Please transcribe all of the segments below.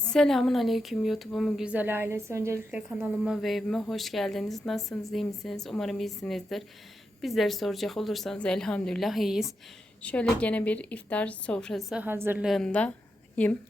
Selamun Aleyküm YouTube'umun güzel ailesi. Öncelikle kanalıma ve evime hoş geldiniz. Nasılsınız, iyi misiniz? Umarım iyisinizdir. Bizleri soracak olursanız elhamdülillah iyiyiz. Şöyle gene bir iftar sofrası hazırlığındayım.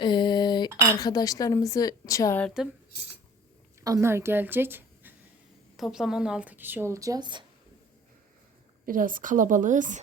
Ee, arkadaşlarımızı çağırdım. Onlar gelecek. Toplam 16 kişi olacağız. Biraz kalabalığız.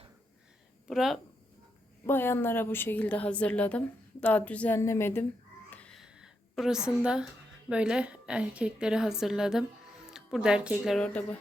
Bura bayanlara bu şekilde hazırladım. Daha düzenlemedim. Burasında böyle erkekleri hazırladım. Burada erkekler orada bu.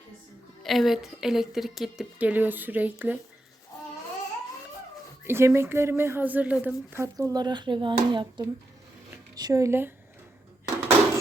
Evet elektrik gidip geliyor sürekli. Yemeklerimi hazırladım. Tatlı olarak revani yaptım. Şöyle.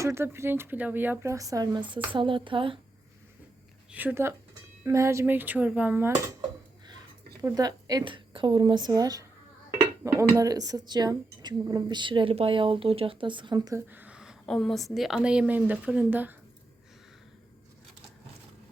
Şurada pirinç pilavı, yaprak sarması, salata. Şurada mercimek çorbam var. Burada et kavurması var. Onları ısıtacağım. Çünkü bunu pişireli bayağı oldu ocakta sıkıntı olmasın diye. Ana yemeğim de fırında.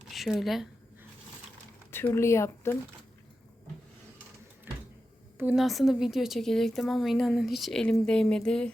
Şöyle türlü yaptım. Bugün aslında video çekecektim ama inanın hiç elim değmedi.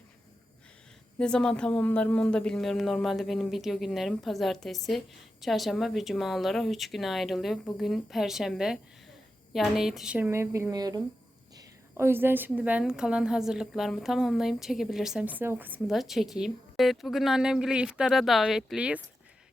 Ne zaman tamamlarım onu da bilmiyorum. Normalde benim video günlerim pazartesi, çarşamba ve cuma olarak 3 güne ayrılıyor. Bugün perşembe. Yani yetişir mi bilmiyorum. O yüzden şimdi ben kalan hazırlıklarımı tamamlayayım. Çekebilirsem size o kısmı da çekeyim. Evet bugün annemgile iftara davetliyiz.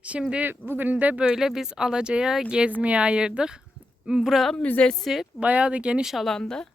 Şimdi bugün de böyle biz Alaca'ya gezmeye ayırdık. Bura müzesi bayağı da geniş alanda.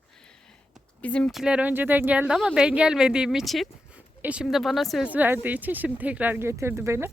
Bizimkiler önceden geldi ama ben gelmediğim için eşim de bana söz verdiği için şimdi tekrar getirdi beni.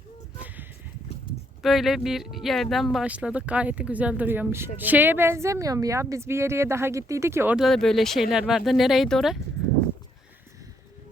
Böyle bir yerden başladık. Gayet de güzel duruyormuş. Şeye benzemiyor mu ya? Biz bir yere daha gittiydik ya orada da böyle şeyler vardı. Nereydi ora?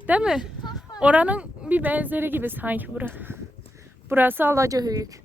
Değil mi? Oranın bir benzeri gibi sanki bura. Burası Alacahöyük.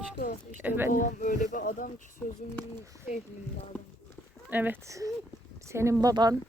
Aşkı işte Evet. babam böyle bir adam ki sözünün ehlinde adam. Evet. Senin baban.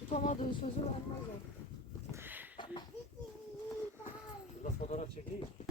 Tutamadığı sözü vermez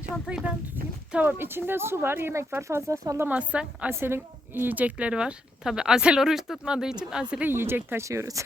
Çantayı ben tutayım. Tamam içinde su var, yemek var. Fazla sallamazsan Asel'in yiyecekleri var. Tabi Asel oruç tutmadığı için Asel'e yiyecek taşıyoruz.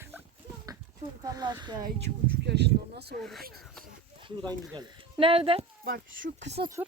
Çocuk Allah aşkına ya iki buçuk yaşında nasıl oruç tutsun? Şuradan gidelim. Nerede? Bak şu kısa tur.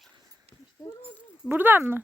Buradan mı?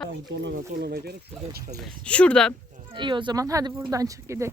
Dolana dolana gelip şuradan çıkacağız. Şuradan. İyi o zaman. Hadi buradan çık gidelim.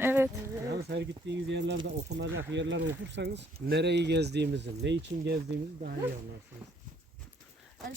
Evet. Yalnız her gittiğiniz yerlerde okunacak yerler okursanız nereyi gezdiğimizi, ne için gezdiğimizi daha iyi anlarsınız.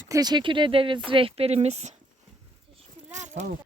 Teşekkür ederiz rehberimiz. Tamam.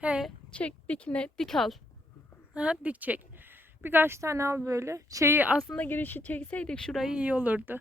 He, çek dikine, dik al. Ha, dik çek. Birkaç tane al böyle. Şeyi aslında girişi çekseydik şurayı iyi olurdu.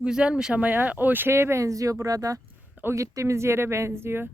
Güzelmiş ama ya. O şeye benziyor burada. O gittiğimiz yere benziyor.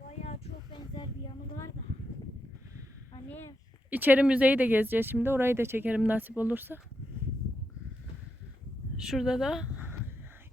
Bayağı çok benzer bir yanı var da. Hani İçeri müzeyi de gezeceğiz şimdi. Orayı da çekerim nasip olursa. Şurada da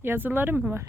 yazıları mı var?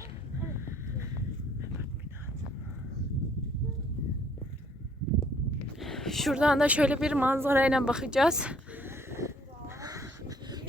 Şuradan da şöyle bir manzarayla bakacağız.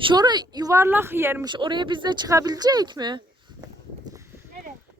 Şura yuvarlak yermiş. Oraya biz de çıkabilecek mi?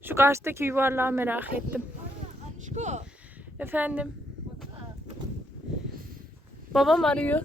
Şu karşıdaki yuvarlağı merak ettim. Efendim. Babam arıyor.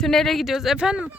Tünele gidiyoruz. Efendim?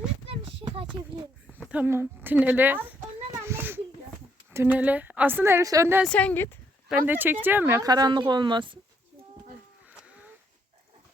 Lütfen ışık açabilir misin? Tamam. Tünele. Abi önden annem geliyor. Tünele. Aslında Elif önden sen git. Ben de çekeceğim ya karanlık olmasın.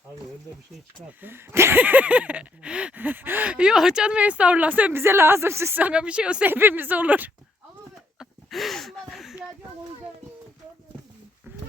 Abi önde bir şey çıkarsa Yok canım estağfurullah sen bize lazımsın sana bir şey olsa hepimiz olur. Ama bana ihtiyacı yok o yüzden.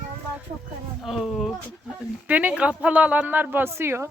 Vallahi çok karanlık. Oo. Beni kapalı alanlar basıyor.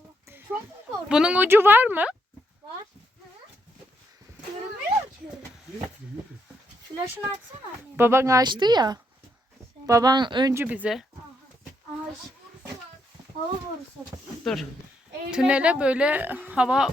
Çok mu? Bunun ucu var mı? Var. Görünmüyor ki. Flaşını açsana annem. Baban açtı ya. Baban öncü bize. Aha. Hava borusu. Dur. Tünele böyle hava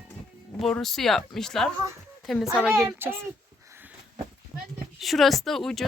borusu yapmışlar. Temiz hava Annem, eğil. Şurası da ucu.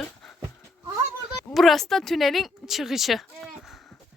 Aha. Burası da tünelin çıkışı. Evet.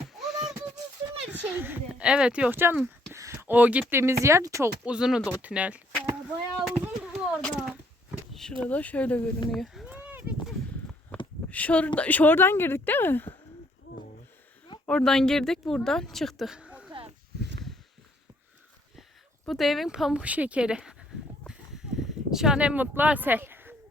O kadar da uzun sürmedi şey gibi. Evet yok canım. O gittiğimiz yer çok uzundu o tünel. Ee, bayağı uzun bu orada. Şurada şöyle görünüyor. Şurada, şuradan girdik değil mi? Oradan girdik buradan çıktık. Bu da evin pamuk şekeri. Şu an en mutlu Asel.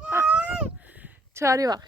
Hah. Çağırıyor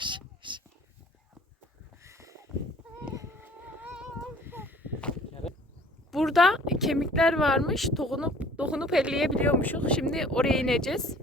Burada kemikler varmış. Dokunup dokunup elleyebiliyormuşuz. Şimdi oraya ineceğiz.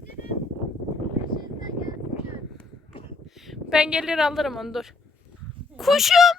Ben gelir alırım onu dur. Kuşum.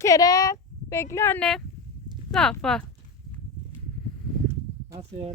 Kerem. Bekle anne. Zafa. Asel.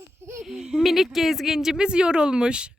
Minik gezgincimiz yorulmuş.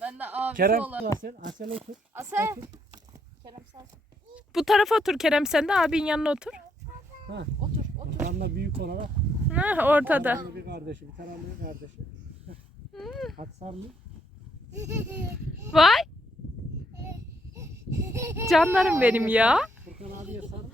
Ben de abisi Kerem. olan. Asel. Asel otur. Asel. Kerem sağ ol. Bu tarafa otur Kerem sen de abin yanına otur. Ha. Otur otur. Yanında büyük olarak. Ha, ortada. Bir kardeşi, bir tane bir kardeşi. Hadi sarılın. Vay. Canlarım benim ya. Furkan abiye bak.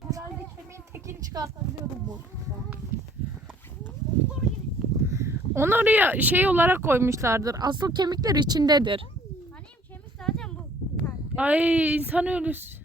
Herhalde kemiğin tekini çıkartabiliyordum bu. Onu oraya şey olarak koymuşlardır. Asıl kemikler içindedir. Annem kemik zaten bu bir tane. Ay insan ölüsü.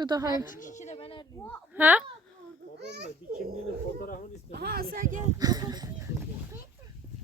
Şu da hay. İki de ben erliyim. Ha? Babam da bir kimliğinin fotoğrafını istedi. Aha Asel gel.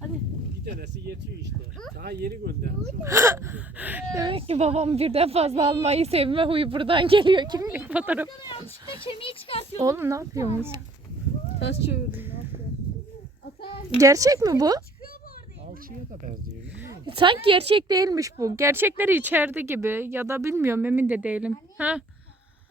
Hadi. Bir tanesi yetiyor işte. Daha yeni göndermiş. Demek ki babam birden fazla almayı sevme huyu buradan geliyor kimlik fotoğrafı. Yanlışlıkla kemiği çıkartıyor. Oğlum ne yapıyorsunuz? Ters çevirdim ne? Gerçek mi bu? Alçıya da benziyor. biliyor musun? Sanki gerçek değilmiş bu. Gerçekleri içeride gibi ya da bilmiyorum emin de değilim. Ha?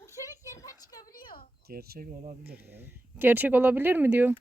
Bu kemik yerinden çıkabiliyor. Gerçek olabilir ya. Gerçek olabilir mi diyor.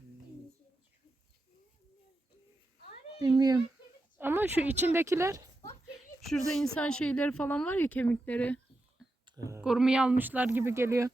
Bilmiyorum. Ama şu içindekiler şurada insan şeyleri falan var ya kemikleri. Korumaya almışlar gibi geliyor.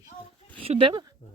İşte. Şu değil mi? Ha.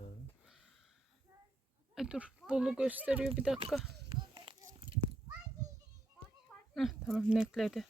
Ay dur. Bolu gösteriyor bir dakika. Heh, tamam netledi.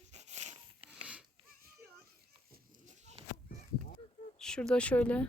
Şurada şöyle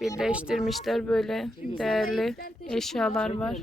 birleştirmişler böyle değerli eşyalar var.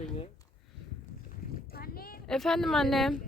Efendim annem.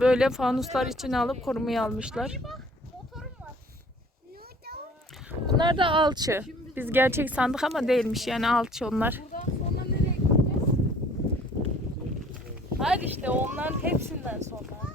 Böyle fanuslar içine alıp korumaya almışlar. Bunlar da alçı. Biz gerçek sandık ama değilmiş yani alçı onlar. Hayır işte onların hepsinden sonra.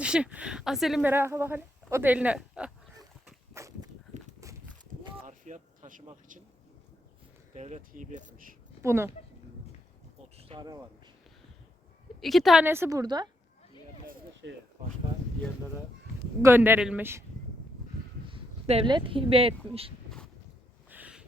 Düşün. Asel'in merakı bak hele. O da eline. Harfiyat taşımak için devlet hibe etmiş. Bunu. 30 tane varmış. İki tanesi burada Diğerleri de şey, başka yerlere gönderilmiş. Devlet hibe etmiş.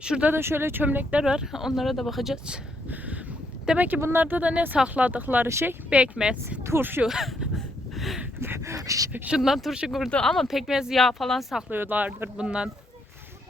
Şurada da şöyle çömlekler var. Onlara da bakacağız. Demek ki bunlarda da ne sakladıkları şey? Pekmez, turşu. Şundan turşu kurdu ama pekmez yağ falan saklıyorlardır bundan.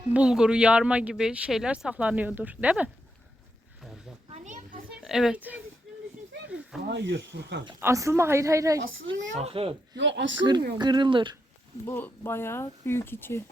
Bulguru, yarma gibi şeyler saklanıyordur. Değil mi? Evet. Hayır Furkan. Asılma hayır hayır hayır. Asılmıyor. Sakın. Yok Kır, asılmıyor. kırılır. Bu bayağı büyük içi.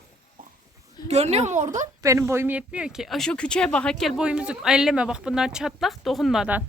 Görünüyor mu oradan? Benim boyum yetmiyor ki. Aa, şu küçüğe bak. Gel boyumuzu. Elleme bak bunlar çatlak dokunmadan.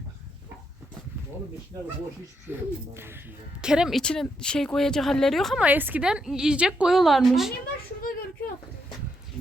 Oğlum içinde boş hiçbir şey yok bunların içinde. Kerem içine şey koyacak halleri yok ama eskiden yiyecek koyuyorlarmış. Annem bak şurada görüküyor.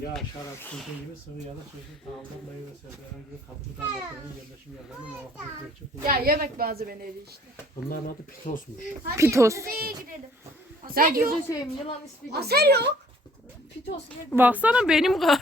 Ya şarap, tuzlu gibi sıvı ya da sözlü tamamlar meyve sebzeler gibi katkı damlatların yerleşim yerlerini muhafaza için Ya kullanılıyor. yemek malzemeleri işte. Bunların adı pitosmuş. Hadi Pitos. müzeye gidelim. Yok. gözü seveyim yılan ismi. Asel yok. Pitos ne? Baksana benim ka-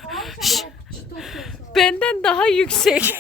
Çitos benden daha yüksek.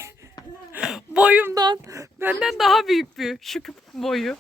Boyumdan. Benden daha büyük bir şu boyu.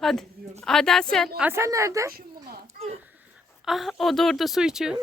Hadi. Hadi Asel. Asel nerede? Ah o da orada su içiyor.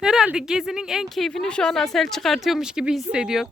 Herhalde gezinin en keyfini şu an Asel çıkartıyormuş gibi hissediyor.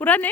Bura ne?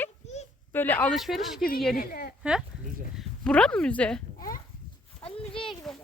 Böyle alışveriş gibi yeri. He? Bura mı müze? Hadi müzeye gidelim.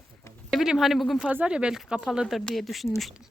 Ne bileyim hani bugün pazar ya belki kapalıdır diye düşünmüştüm.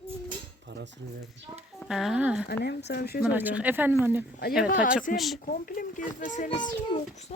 Parasını verdik. Ha, Annem sana bir şey bunlar açık. Efendim annem. evet açıkmış. Asel bu komple mi gezme senesi yoksa?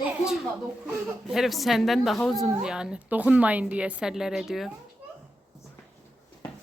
Dokunma dokunma. Herif senden daha uzun yani. Dokunmayın diye eserlere diyor.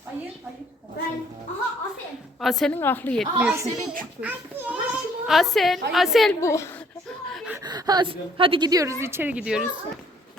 Ay Hayır, hayır. Ben. Aha Asel. Asel'in aklı yetmiyor. şu- Asel'in küpü. Asel, Asel bu. As- Hadi gidiyoruz, içeri gidiyoruz.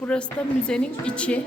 Burası da müzenin içi.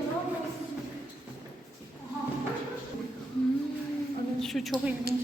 Şu çok ilginç.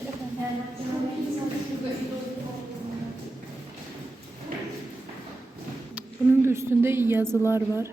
Bunun da üstünde yazılar var.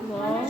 Wow.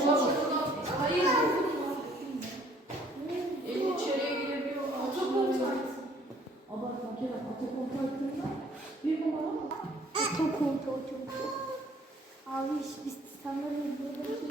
Abi biz sanırım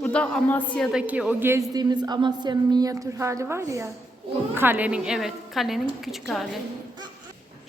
Bu da Amasya'daki o gezdiğimiz Amasya'nın minyatür hali var ya. O kalenin evet kalenin küçük hali.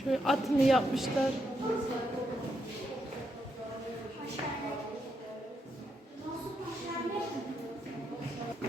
Şöyle atını yapmışlar.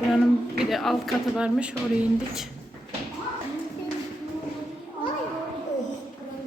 Buranın bir de alt katı varmış oraya indik.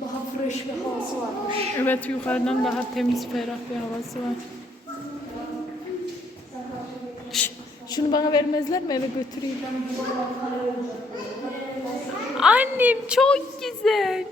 Daha fresh bir havası varmış. Evet yukarıdan daha temiz ferah bir havası var. Şunu bana vermezler mi eve götüreyim? Annem çok güzel.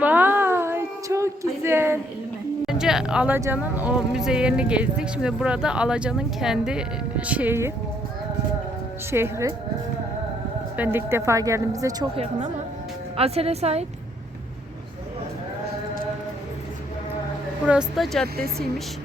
Vay çok güzel. Önce Alaca'nın o müze yerini gezdik. Şimdi burada Alaca'nın kendi şeyi, şehri. Ben ilk defa geldim. Bize çok yakın ama. Asel'e sahip. Burası da caddesiymiş.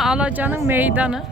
Alaca'nın meydanı.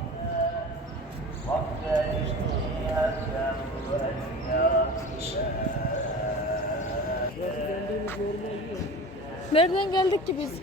Nereden geldik ki biz?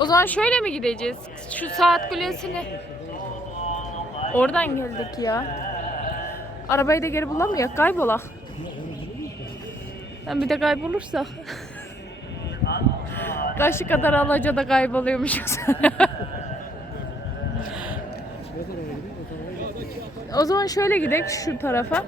O zaman şöyle mi gideceğiz? Şu saat kulesine. Oradan geldik ya. Arabayı da geri bulamıyor. Kaybolak. Hem bir de kaybolursak. Kaşı kadar alaca da kayboluyormuşuz. o zaman şöyle gidelim şu tarafa.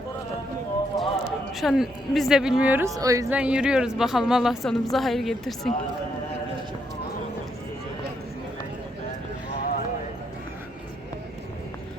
Şu an biz de bilmiyoruz. O yüzden yürüyoruz. Bakalım Allah sonumuza hayır getirsin.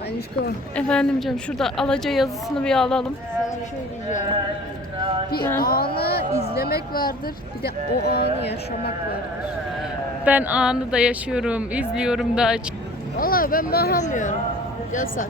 Anişko, Efendim canım şurada alaca yazısını bir alalım. sana bir şey diyeceğim. Bir Ha. anı izlemek vardır, bir de o anı yaşamak vardır. Ben anı da yaşıyorum, izliyorum da. Vallahi ben bakamıyorum. Yasak.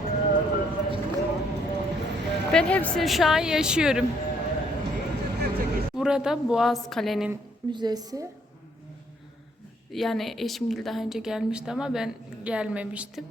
Ben hepsini şu an yaşıyorum. Burada Boğaz Kale'nin müzesi. Yani eşim daha önce gelmişti ama ben gelmemiştim.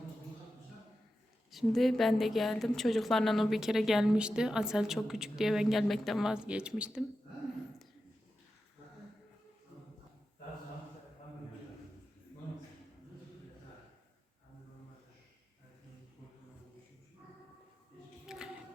Şimdi ben de geldim. Çocuklarla o bir kere gelmişti. Asel çok küçük diye ben gelmekten vazgeçmiştim.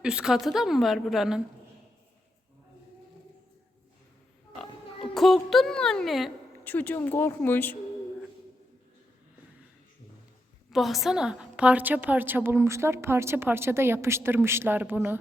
Üst katı da mı var buranın? Korktun mu anne? Çocuğum korkmuş. Baksana parça parça bulmuşlar. Parça parça da yapıştırmışlar bunu.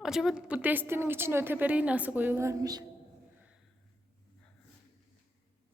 Acaba bu destinin içine ötebereyi nasıl koyuyorlarmış?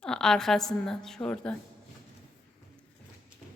Arkasından, şuradan.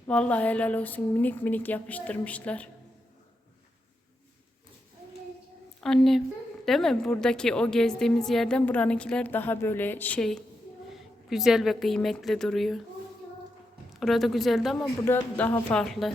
Vallahi helal olsun minik minik yapıştırmışlar. Anne, değil mi? Buradaki o gezdiğimiz yerden buranınkiler daha böyle şey güzel ve kıymetli duruyor. Orada güzeldi ama burada daha farklı.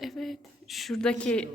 Evet, şuradaki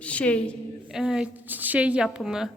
şey e, şey yapımı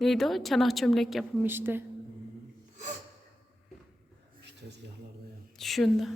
neydi o? Çanak çömlek yapımı işte. Şunda.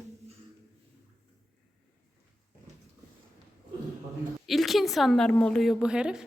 İlk insanlar mı oluyor bu herif?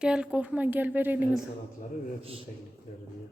Gel korkma gel ver elini. Sanatları üretim teknikleri diyor.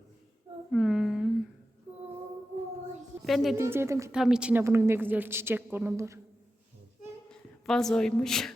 Hmm. Ben de diyecektim ki tam içine bunun ne güzel çiçek konulur. Vazoymuş.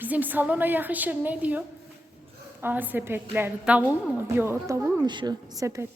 Bizim salona yakışır ne diyor? Aa sepetler. Davul mu? Yok davul mu şu sepet?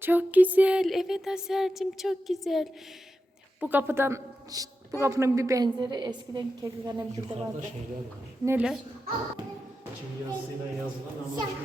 Çok güzel. Evet Asel'cim çok güzel. Bu kapıdan Bu kapının bir benzeri eskiden kedilerin bir de vardı. şeyler var. Neler? Çin yazısıyla yazılan anlaşma.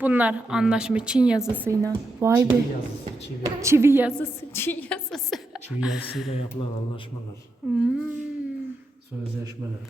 Bunlar anlaşma Çin yazısıyla. Vay be. Çivi yazısı, çivi. Çivi yazısı, Çin yazısı. Çivi yazısıyla yapılan anlaşmalar. Hmm. Sözleşmeler.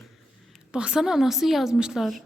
Baksana nasıl yazmışlar.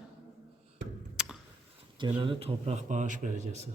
Genelde toprak bağış belgesi.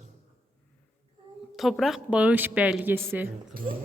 Toprak bağış belgesi. Yani kralın,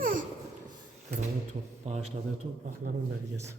kralın top, bağışladığı toprakların belgesi.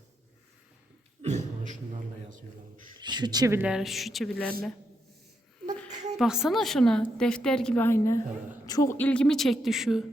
Ama şunlarla yazıyorlarmış. Şu çiviler, şu çivilerle. Baksana şuna. Defter gibi aynı. Çok ilgimi çekti şu.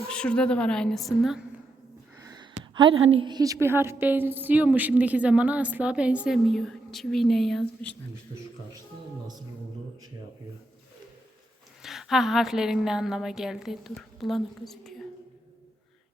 Bak şurada da var aynısından. Hayır hani hiçbir harf benziyor mu şimdiki zamana asla benzemiyor. Çiviyle yazmışlar. İşte şu karşıda nasıl olduğu şey yapıyor. Ha harflerin ne anlama geldi? Dur bulanık gözüküyor.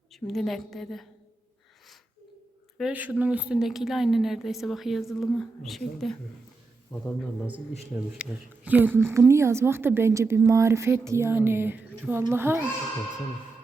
Şimdi netledi. Ve şunun üstündekiyle aynı neredeyse bak yazılımı şekli. Adamlar nasıl işlemişler. Ya bunu yazmak da bence bir marifet yani. Vallahi Baksana.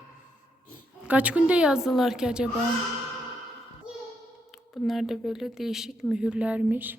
Kaç günde yazdılar ki acaba? Bunlar da böyle değişik mühürlermiş.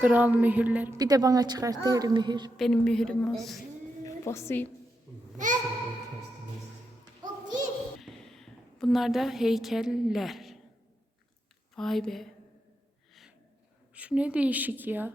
Kral mühürler. Bir de bana çıkart her mühür. Benim mühürüm olsun. Basayım. Bunlar da heykeller. Vay be. Şu ne değişik ya.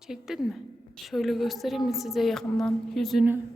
Çektin mi? Şöyle göstereyim mi size yakından yüzünü?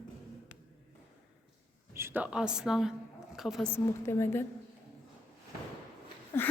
Şu da aslan kafası muhtemelen.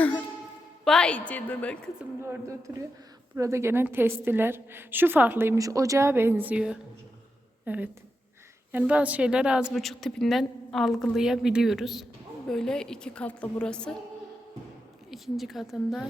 Vay canına kızım da orada oturuyor. Burada gene testiler. Şu farklıymış. Ocağa benziyor. Evet. Yani bazı şeyler az buçuk tipinden algılayabiliyoruz. Böyle iki katlı burası. İkinci katında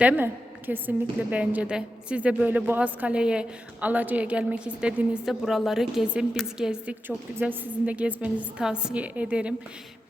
Değil mi? Kesinlikle bence de. Siz de böyle Boğaz Kale'ye, Alaca'ya gelmek istediğinizde buraları gezin. Biz gezdik. Çok güzel. Sizin de gezmenizi tavsiye ederim.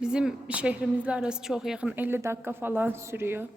Bizim şehrimizle arası çok yakın. 50 dakika falan sürüyor.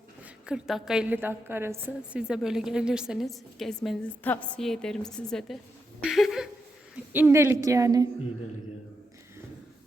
40 dakika 50 dakika arası. Siz de böyle gelirseniz gezmenizi tavsiye ederim size de. İndelik yani. İğnelik yani.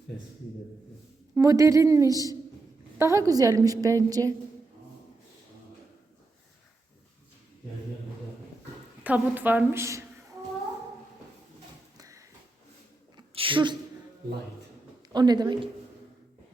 Eski. Modernmiş. Daha güzelmiş bence. Yani yanında Tabut varmış. Şur light. o ne demek?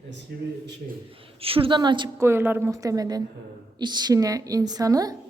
Eski bir şey. Şuradan açıp koyuyorlar muhtemelen Ha, içine insanı.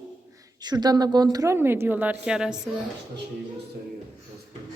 Şuradan da kontrol mü ediyorlar ki ara sıra işte şeyi gösteriyor. gösteriyor.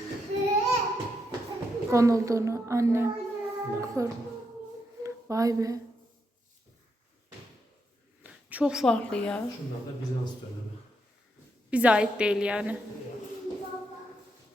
konulduğunu annem. Kor. Vay be. Çok farklı ya. Şunlar da Bizans dönemi. Bize ait değil yani.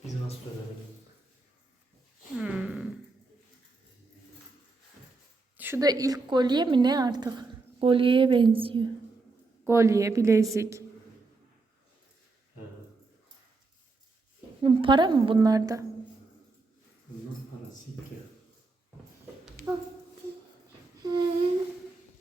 Bizans dönemi. Şu da ilk kolye mi ne artık? Kolyeye benziyor. Kolye, bilezik. Ha. Para mı bunlarda? Bunlar parasikke.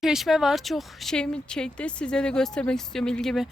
Çeşme var çok şeyimi çekti. Size de göstermek istiyorum ilgimi.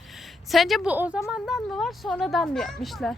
Sence bu o zamandan mı var sonradan mı yapmışlar?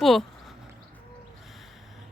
Bu.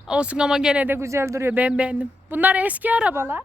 Olsun ama gene de güzel duruyor. Ben beğendim. Bunlar eski arabalar.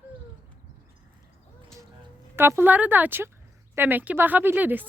Kapıları da açık. Demek ki bakabiliriz.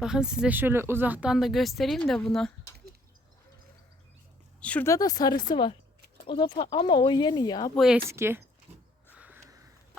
Bakın size şöyle uzaktan da göstereyim de bunu. Şurada da sarısı var. O da ama o yeni ya. Bu eski.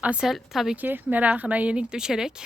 Asel tabii ki merakına yenik düşerek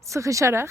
sıkışarak.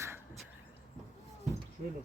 Şöyle.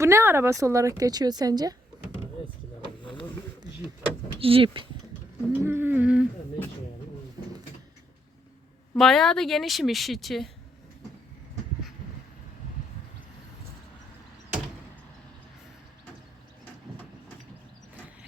Bu ne arabası olarak geçiyor sence? Eskiler jip. Jeep. Ha, ne işe yarıyor? Bayağı da genişmiş içi.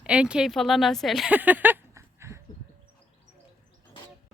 En keyif alan Asel.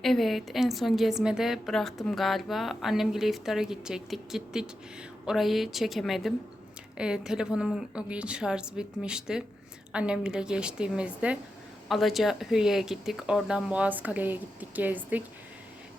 evet en son gezmede bıraktım galiba. Annemgile iftara gidecektik. Gittik. Orayı çekemedim. Ee, telefonumun o gün şarjı bitmişti. Annemgile geçtiğimizde Alaca Höyü'ye gittik. Oradan Boğaz Kale'ye gittik gezdik.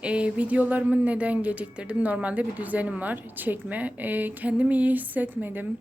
E, videolarımı neden geciktirdim? Normalde bir düzenim var çekme. E, kendimi iyi hissetmedim.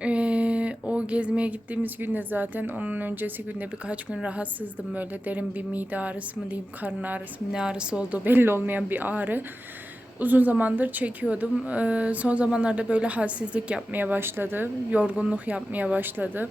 E, o gezmeye gittiğimiz günde zaten onun öncesi günde birkaç gün rahatsızdım böyle derin bir mide ağrısı mı diyeyim karın ağrısı mı ne ağrısı olduğu belli olmayan bir ağrı. Uzun zamandır çekiyordum. E, son zamanlarda böyle halsizlik yapmaya başladı. Yorgunluk yapmaya başladı.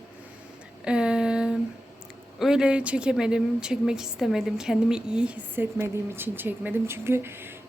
Eee öyle çekemedim, çekmek istemedim. Kendimi iyi hissetmediğim için çekmedim. Çünkü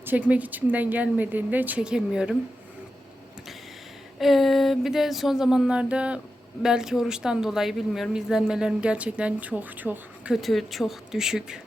çekmek içimden gelmediğinde çekemiyorum. Ee, bir de son zamanlarda belki oruçtan dolayı bilmiyorum izlenmelerim gerçekten çok çok kötü, çok düşük.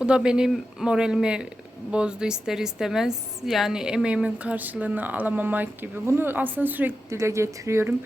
Bu da benim moralimi bozdu ister istemez. Yani emeğimin karşılığını alamamak gibi. Bunu aslında sürekli dile getiriyorum.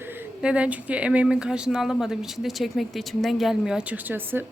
Neden? Çünkü emeğimin karşılığını alamadığım için de çekmek de içimden gelmiyor açıkçası.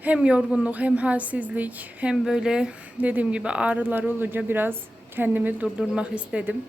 Hem yorgunluk hem halsizlik hem böyle dediğim gibi ağrılar olunca biraz kendimi durdurmak istedim.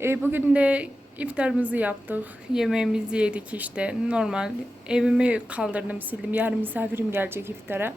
E, bugün de iftarımızı yaptık. Yemeğimizi yedik işte. Normal. Evimi kaldırdım sildim. Yarın misafirim gelecek iftara.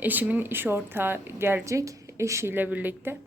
Eşimin iş ortağı gelecek. Eşiyle birlikte.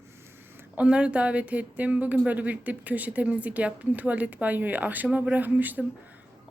Onları davet ettim. Bugün böyle bir dip köşe temizlik yaptım. Tuvalet banyoyu akşama bırakmıştım.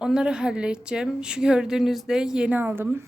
Onları halledeceğim. Şu gördüğünüzde yeni aldım.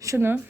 Şunu.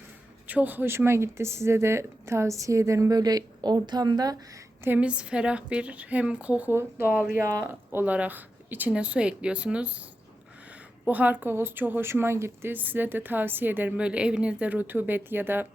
Çok hoşuma gitti. Size de tavsiye ederim. Böyle ortamda temiz, ferah bir hem koku, doğal yağ olarak içine su ekliyorsunuz. Buhar kokusu çok hoşuma gitti. Size de tavsiye ederim. Böyle evinizde rutubet ya da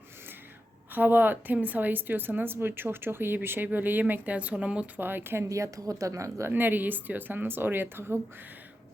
hava temiz hava istiyorsanız bu çok çok iyi bir şey. Böyle yemekten sonra mutfağa, kendi yatak odanıza, nereye istiyorsanız oraya takıp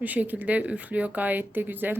bu şekilde üflüyor. Gayet de güzel.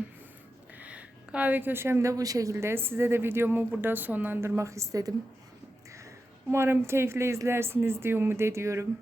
Kahve köşem de bu şekilde. Size de videomu burada sonlandırmak istedim. Umarım keyifle izlersiniz diye umut ediyorum.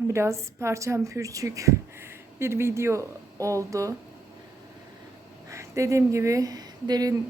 Biraz parçam pürçük bir video oldu. Dediğim gibi derin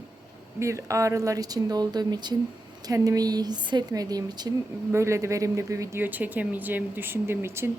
bir ağrılar içinde olduğum için kendimi iyi hissetmediğim için böyle de verimli bir video çekemeyeceğimi düşündüğüm için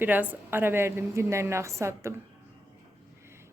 biraz ara verdim. Günlerini aksattım.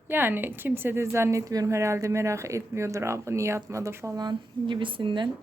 Yani kimse de zannetmiyorum herhalde merak etmiyordur. Abi niye atmadı falan gibisinden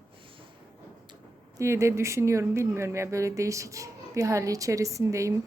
diye de düşünüyorum. Bilmiyorum ya böyle değişik bir hali içerisindeyim.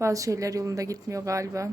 Bazı şeyler yolunda gitmiyor galiba.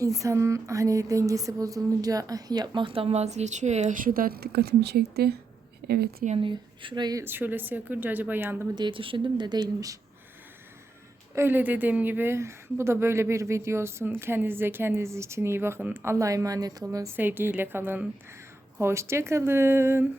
İnsanın hani dengesi bozulunca yapmaktan vazgeçiyor ya. Şurada dikkatimi çekti. Evet yanıyor. Şurayı şöyle yakınca acaba yandı mı diye düşündüm de değilmiş. Öyle dediğim gibi bu da böyle bir video olsun. Kendinize kendiniz için iyi bakın. Allah'a emanet olun. Sevgiyle kalın. Hoşça kalın.